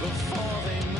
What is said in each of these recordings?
before they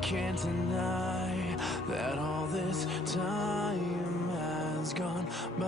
can't deny that all this time has gone by